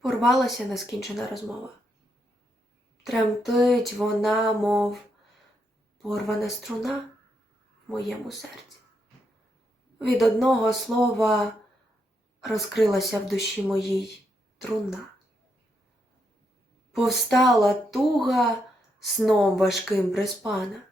Порвалася нескінчена розмова. Тремтить вона, мов порвана струна в моєму серці. Від одного слова розкрилася в душі моїй труна. Повстала туга сном важким приспана,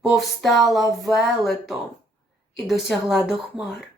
повстала велетом і досягла до хмар.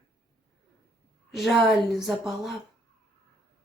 Жаль запалав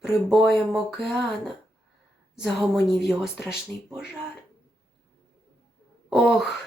прибоєм океана, загомонів його страшний пожар. Ох,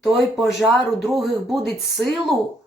той пожар у других будить силу,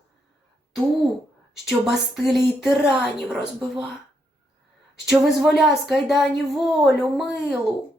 ту, що бастилії тиранів розбива, що визволя з кайданів волю милу.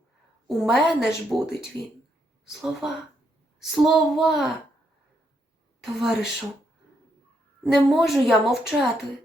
У мене ж будить він слова, слова. Товаришу, не можу я мовчати.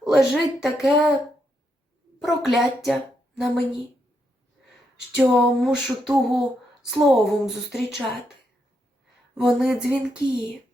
Лежить таке прокляття на мені, що мушу тугу словом зустрічати. Вони дзвінкі,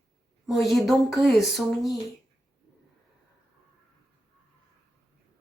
мої думки сумні.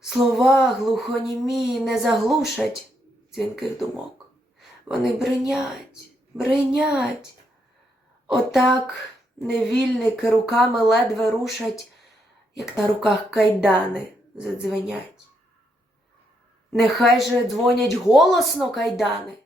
Слова глухонімі не заглушать дзвінких думок. Вони бринять, бринять. Отак невільники руками ледве рушать, як на руках кайдани задзвенять. Нехай же дзвонять голосно кайдани,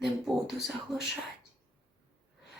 не буду заглушать.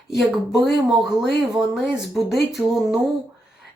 Якби могли вони збудить луну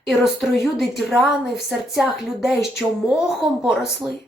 і розтроюдить рани в серцях людей, що мохом поросли.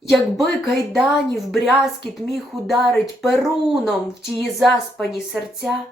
Якби кайданів брязкіт міг ударить перуном в тії заспані серця,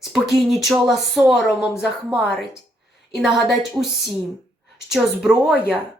спокійні чола соромом захмарить і нагадать усім, що зброя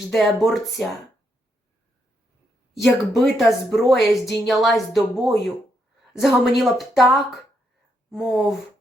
жде борця. Якби та зброя здійнялась до бою, загомоніла б так, мов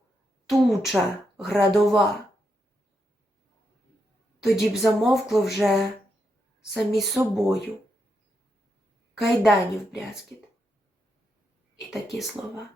туча градова. Тоді б замовкло вже самі собою кайданів брязкіт і такі слова.